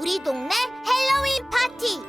우리 동네 헬로윈 파티.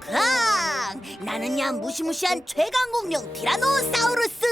강! 나는야 무시무시한 최강공룡 티라노사우루스!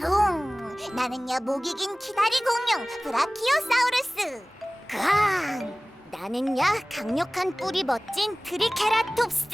공. 나는야 목이 긴 기다리 공룡 브라키오사우루스. 강. 나는야 강력한 뿔이 멋진 트리케라톱스.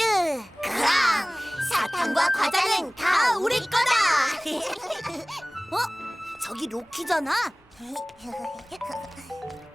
강. 사탕과 과자는 다 우리 거다. 어? 저기 로키잖아?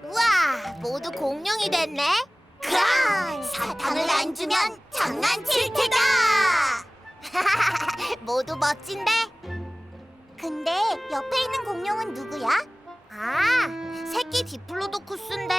우와, 모두 공룡이 됐네. 강. 사탕을 안 주면 장난칠 테다. 모두 멋진데. 근데 옆에 있는 공룡은 누구야? 아, 새끼 디플로도쿠스인데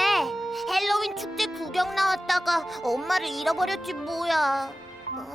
헬로윈 축제 구경 나왔다가 엄마를 잃어버렸지 뭐야. 어,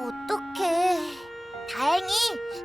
어떡해. 다행히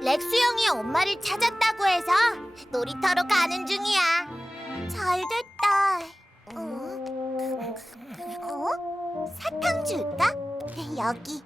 렉스 형이 엄마를 찾았다고 해서 놀이터로 가는 중이야. 잘 됐다. 어? 어? 사탕 줄까? 여기.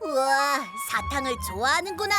우와, 사탕을 좋아하는구나.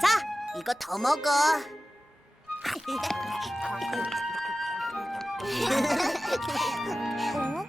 자, 이거 더 먹어. 어?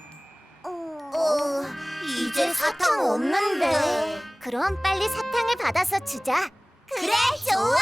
어, 이제 사탕 없는데. 그럼 빨리 사탕을 받아서 주자. 그래, 좋아.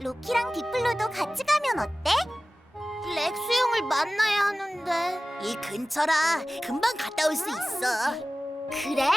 로키랑 디플로도 같이 가면 어때? 렉스 형을 만나야 하는데. 이 근처라 금방 갔다 올 수 있어. 그래?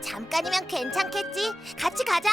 잠깐이면 괜찮겠지. 같이 가자.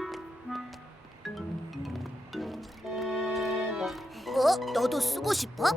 어? 너도 쓰고 싶어?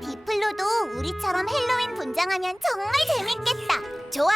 디플로도 우리처럼 헬로윈 분장하면 정말 재밌겠다. 좋아.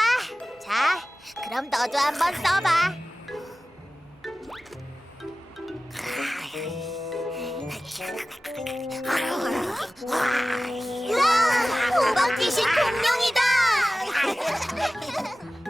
자, 그럼 너도 한번 써봐. 우와, 호박 귀신 공룡이다.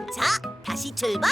자, 다시 출발!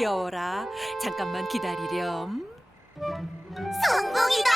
귀여워라 잠깐만 기다리렴 성공이다.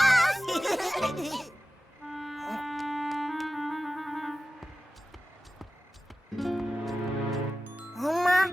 엄마.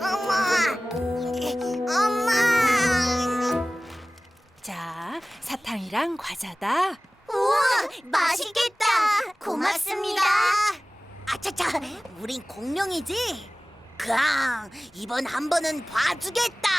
엄마. 엄마. 자 사탕이랑 과자다 우와, 맛있겠다. 고맙습니다. 아차차, 우린 공룡이지? 그랑 이번 한 번은 봐주겠다.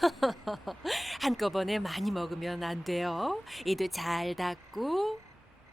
한꺼번에 많이 먹으면 안 돼요 이도 잘 닫고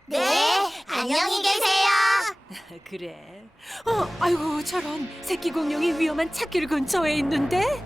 네, 안녕히 계세요. 그래 어 아이고 저런 새끼 공룡이 위험한 찻길 근처에 있는데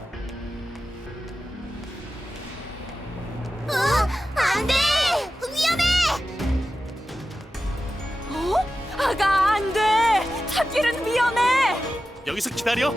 여기서 기다려.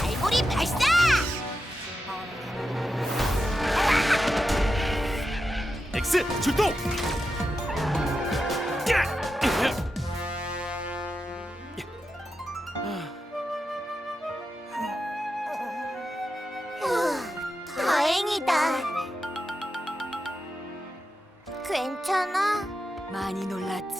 갈고리 발사! X 출동. 야!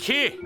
키,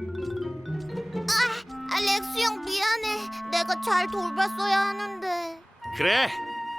알렉스 형 미안해. 내가 잘 돌봤어야 하는데. 그래.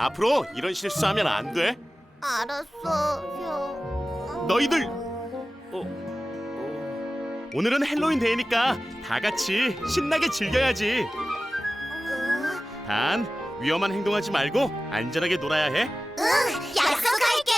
앞으로 이런 실수하면 안 돼. 알았어, 형. 너희들. 어, 어. 오늘은 헬로윈 데이니까 다 같이 신나게 즐겨야지. 어? 단 위험한 행동하지 말고 안전하게 놀아야 해. 응, 약속할게.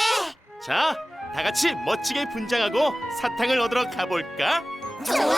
자, 다 같이 멋지게 분장하고 사탕을 얻으러 가볼까? 좋아.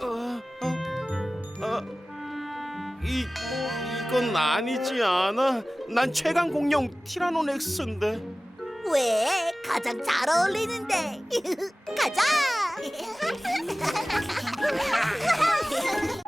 어, 어, 어, 이 이건 아니지 않아? 난 최강 공룡 티라노넥스인데. 왜? 가장 잘 어울리는데. 가자!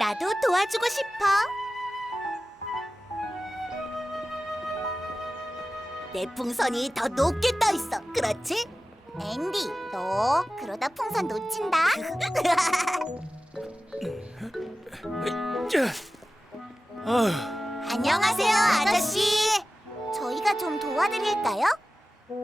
나도 도와주고 싶어. 내 풍선이 더 높게 떠 있어. 그렇지? 앤디, 너 그러다 풍선 놓친다. 아휴, 안녕하세요, 아저씨. 저희가 좀 도와드릴까요?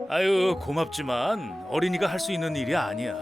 아유 고맙지만 어린이가 할 수 있는 일이 아니야.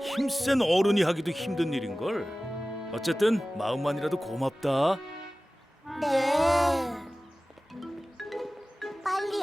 힘센 어른이 하기도 힘든 일인 걸. 어쨌든 마음만이라도 고맙다. 네.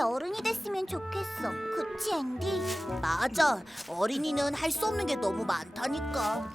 어른이 됐으면 좋겠어. 그치, 앤디? 맞아. 어린이는 할 수 없는 게 너무 많다니까.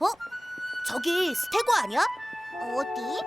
어? 저기 스테고 아니야? 어디?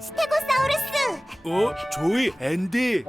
스테고사우루스! 어, 조이, 앤디.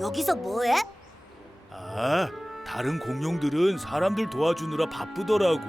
여기서 뭐해? 아, 다른 공룡들은 사람들 도와주느라 바쁘더라고.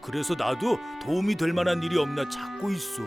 그래서 나도 도움이 될 만한 일이 없나 찾고 있어.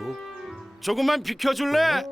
조금만 비켜줄래?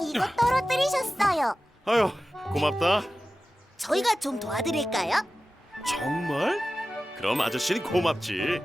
이거 떨어뜨리셨어요. 아유, 고맙다. 저희가 좀 도와드릴까요? 정말? 그럼 아저씨는 고맙지.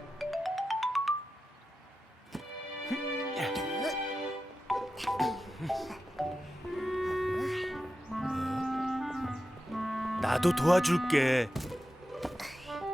나도 도와줄게.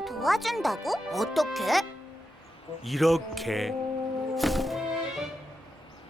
도와준다고? 어떻게? 이렇게.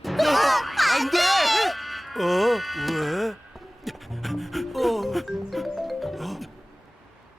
안 돼! 어, 왜?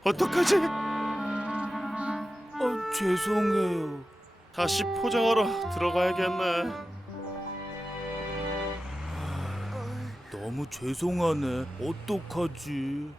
어떡하지? 어, 죄송해요. 다시 포장하러 들어가야겠네. 너무 죄송하네. 어떡하지?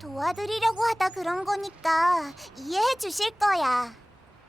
도와드리려고 하다 그런 거니까 이해해 주실 거야.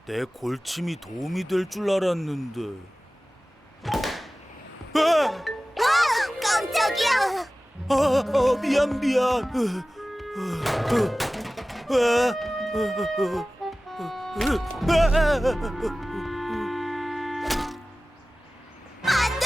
내 골침이 도움이 될 줄 알았는데. 아! 아, 깜짝이야. 아, 아, 미안 미안. 어, 어, 어, 아, 어, 안 돼!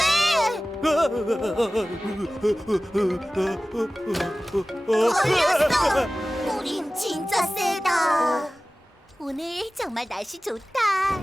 걸렸어! 오늘 정말 날씨 좋다.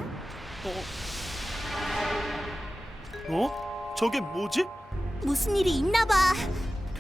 어? 저게 뭐지? 무슨 일이 있나 봐.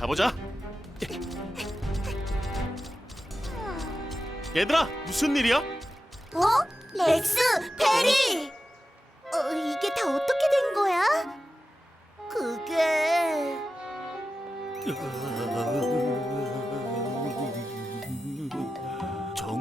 가보자. 얘들아, 무슨 일이야? 어? 렉스, 페리! 어, 이게 다 어떻게 된 거야? 그게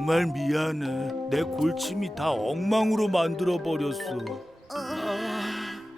정말 미안해. 내 골침이 다 엉망으로 만들어 버렸어.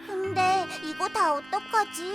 근데 이거 다 어떡하지?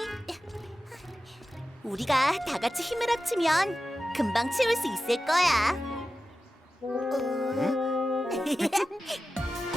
우리가 다 같이 힘을 합치면 금방 치울 수 있을 거야.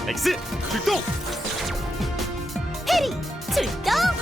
엑스 출동! 해리 출동!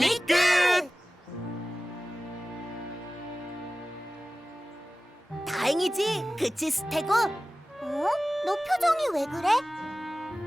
정리 끝! 다행이지, 그치 스테고? 어? 너 표정이 왜 그래?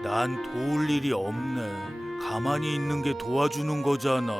난 도울 일이 없네. 가만히 있는 게 도와주는 거잖아.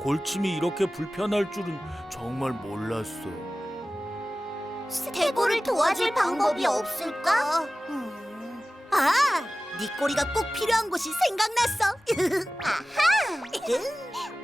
골침이 이렇게 불편할 줄은 정말 몰랐어. 스테고를 도와줄 방법이 없을까? 음. 아, 네 꼬리가 꼭 필요한 곳이 생각났어.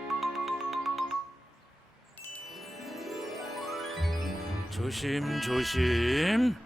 조심 조심.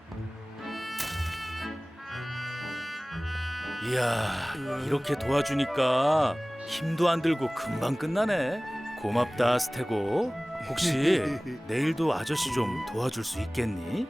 이야 이렇게 도와주니까 힘도 안 들고 금방 끝나네. 고맙다 스테고. 혹시 내일도 아저씨 좀 도와줄 수 있겠니?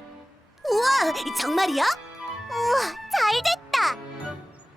우와, 정말이야? 잘 됐다.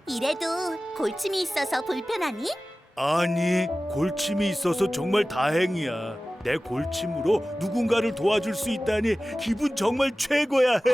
이래도 골침이 있어서 불편하니? 아니 골침이 있어서 정말 다행이야. 내 골침으로 누군가를 도와줄 수 있다니 기분 정말 최고야.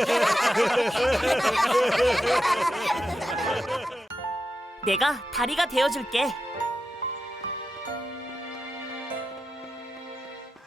내가 다리가 되어줄게.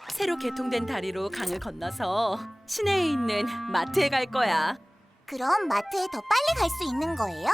새로 개통된 다리로 강을 건너서 시내에 있는 마트에 갈 거야. 그럼 마트에 더 빨리 갈 수 있는 거예요?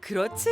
그렇지.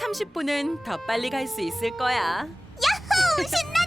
30분은 더 빨리 갈 수 있을 거야. 야호! 신난다!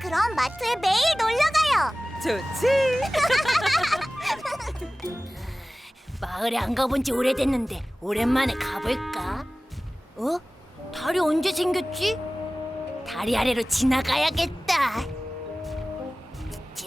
그럼 마트에 매일 놀러 가요. 좋지. 마을에 안 가본 지 오래됐는데 오랜만에 가볼까? 어? 다리 언제 생겼지? 다리 아래로 지나가야겠다. 자,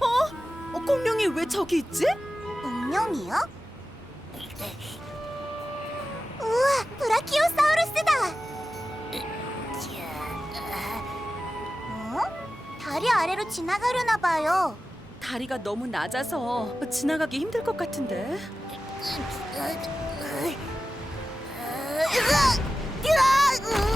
어, 공룡이 왜 저기 있지? 공룡이요? 우와, 브라키오사우루스다. 다리 아래로 지나가려나 봐요. 다리가 너무 낮아서 지나가기 힘들 것 같은데.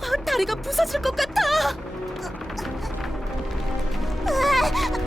아, 다리가 부서질 것 같아.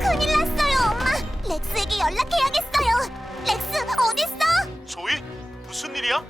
큰일 났어요, 엄마. 렉스에게 연락해야겠어요. 렉스 어딨어? 조이 무슨 일이야?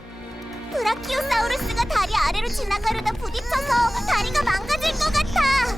브라키오사우루스가 다리 아래로 지나가려다 부딪혀서 다리가 망가질 것 같아.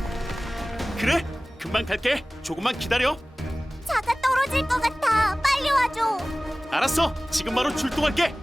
그래 금방 갈게 조금만 기다려 차가 떨어질 것 같아. 빨리 와줘. 알았어 지금 바로 출동할게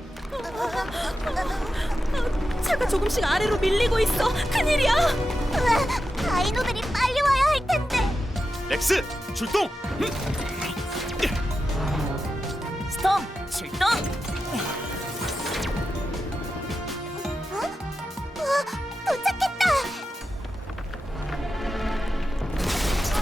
차가 조금씩 아래로 밀리고 있어. 큰일이야. 으아, 다이노들이 빨리 텐데. 렉스 출동 스톰 출동. 우와, 도착했다.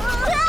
으아!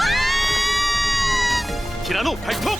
티라노 발톱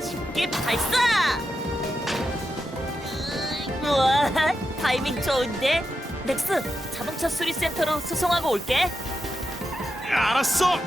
집게 발사. 으이, 우와 타이밍 좋은데. 렉스 자동차 수리 센터로 수송하고 올게. 알았어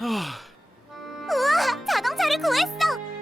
우와, 자동차를 구했어.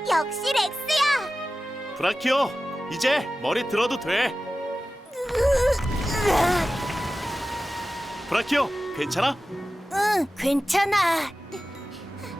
역시 렉스야. 브라키오 이제 머리 들어도 돼 브라키오 괜찮아? 응, 괜찮아.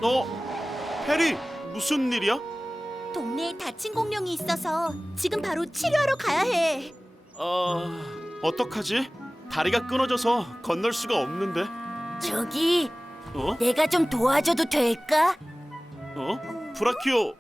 어? 해리 무슨 일이야? 동네에 다친 공룡이 있어서 지금 바로 치료하러 가야 해. 어... 어떡하지? 다리가 끊어져서 건널 수가 없는데 저기 어? 내가 좀 도와줘도 될까? 어? 브라키오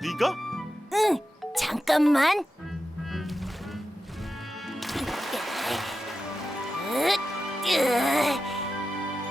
네가? 응, 잠깐만.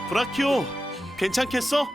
브라키오 괜찮겠어?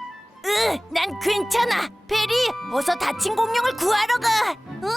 응, 난 괜찮아. 페리, 어서 다친 공룡을 구하러 가. 응,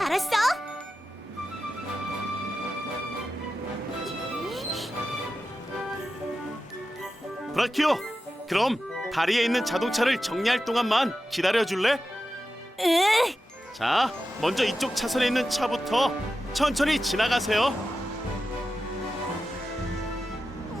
알았어. 브라키오 그럼 다리에 있는 자동차를 정리할 동안만 기다려줄래? 응. 자 먼저 이쪽 차선에 있는 차부터 천천히 지나가세요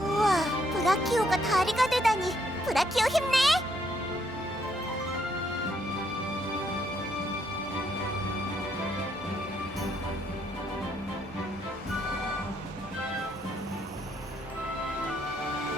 우와, 브라키오가 다리가 되다니. 브라키오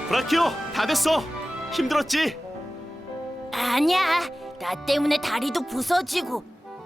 브라키오 다 됐어 힘들었지? 아니야. 나 때문에 다리도 부서지고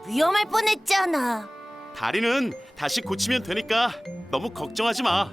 위험할 뻔했잖아. 다리는 다시 고치면 되니까 너무 걱정하지 마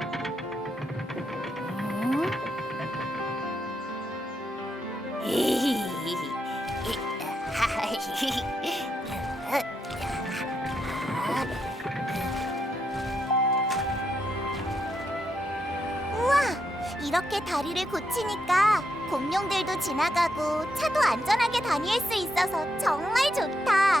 다리를 고치니까 공룡들도 지나가고 차도 안전하게 다닐 수 있어서 정말 좋다.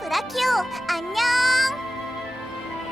브라키오, 안녕.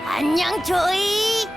안녕 조이.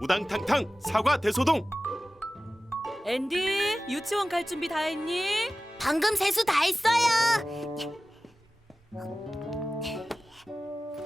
우당탕탕 사과 대소동. 앤디 유치원 갈 준비 다 했니? 방금 세수 다 했어요.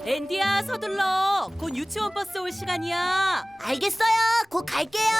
앤디야 서둘러 곧 유치원 버스 올 시간이야 알겠어요. 곧 갈게요.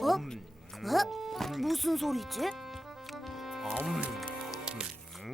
어? 어? 무슨 소리지?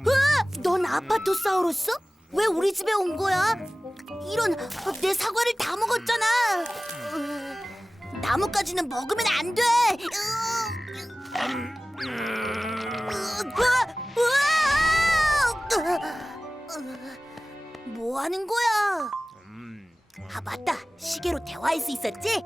으아! 넌 아파토사우루스? 왜 우리 집에 온 거야? 이런 내 사과를 다 먹었잖아. 으, 나뭇가지는 먹으면 안 돼. 으, 으아! 으아! 으, 뭐 하는 거야? 아 맞다 시계로 대화할 수 있었지?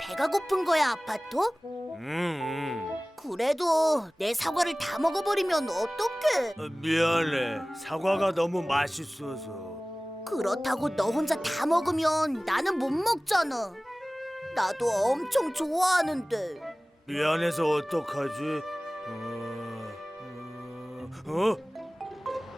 배가 고픈 거야 아파토? 음, 그래도 내 사과를 다 먹어버리면 어떡해 음. 미안해. 사과가 너무 맛있어서. 그렇다고 너 혼자 다 먹으면 나는 못 먹잖아 나도 엄청 좋아하는데 미안해서 어떡하지? 어, 어,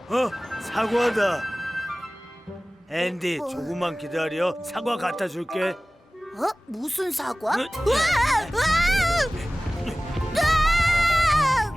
어, 어, 사과다. 앤디, 어. 조금만 기다려. 사과 갖다 줄게. 어? 무슨 사과? 어? 으아! 으아! 으아!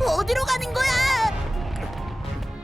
으아! 어디로 가는 거야?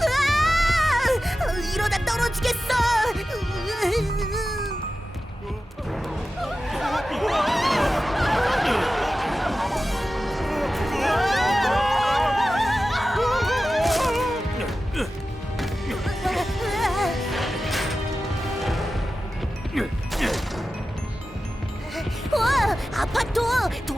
으아! 이러다 떨어지겠어.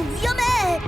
많아서 위험해.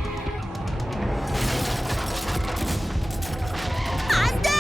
안 돼!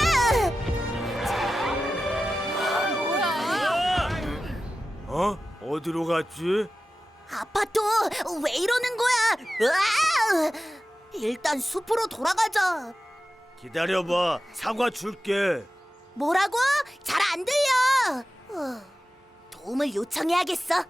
어? 어디로 갔지? 아파트 왜 이러는 거야? 으아! 일단 숲으로 돌아가자. 기다려봐. 사과 줄게. 뭐라고? 잘 안 들려. 어, 도움을 요청해야겠어.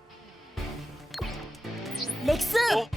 렉스. 어?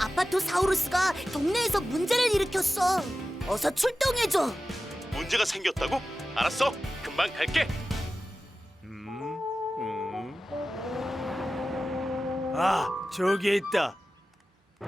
아파토사우루스가 동네에서 문제를 일으켰어. 어서 출동해줘. 문제가 생겼다고? 알았어. 금방 갈게. 음, 음. 아, 저기 있다. 어,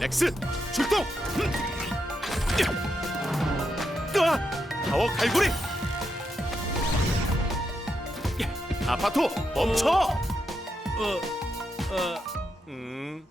엑스 출동. 음. 으아! 파워 갈고리. 아파토 멈춰. 어, 어, 음.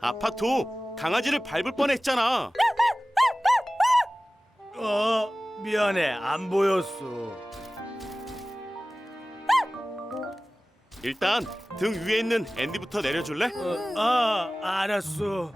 아파토 강아지를 밟을 뻔했잖아. 어, 미안해. 안 보였어. 일단 등 위에 있는 앤디부터 내려줄래? 어, 아, 알았어.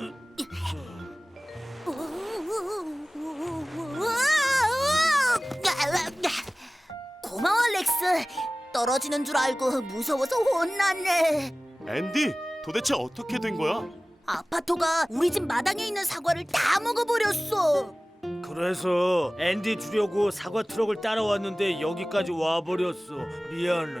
고마워 렉스. 떨어지는 줄 알고 무서워서 혼났네. 앤디 도대체 어떻게 된 거야? 아파토가 우리 집 마당에 있는 사과를 다 먹어버렸어. 그래서 앤디 주려고 사과 트럭을 따라왔는데 여기까지 와버렸어. 미안해.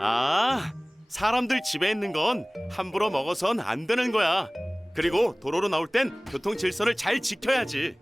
아 사람들 집에 있는 건 함부로 먹어선 안 되는 거야. 그리고 도로로 나올 땐 교통 질서를 잘 지켜야지.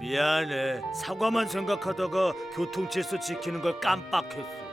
미안해. 사과만 생각하다가 교통 질서 지키는 걸 깜빡했어.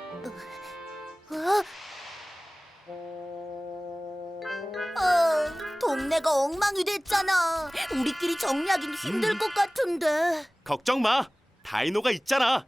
어, 동네가 엉망이 됐잖아. 우리끼리 정리하긴 힘들 것 같은데. 걱정 마. 다이노가 있잖아.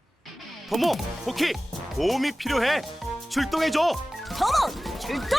토모, 호키, 도움이 필요해. 출동해 줘. 터모 출동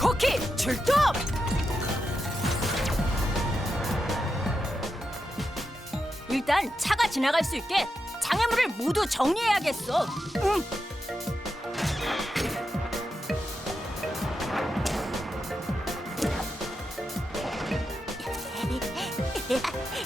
코키 출동 일단 차가 지나갈 수 있게 장애물을 모두 정리해야겠어. 응.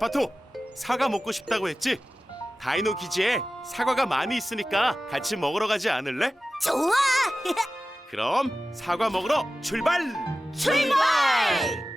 아파토, 사과 먹고 싶다고 했지? 다이노 기지에 사과가 많이 있으니까 같이 먹으러 가지 않을래? 좋아. 그럼 사과 먹으러 출발! 출발!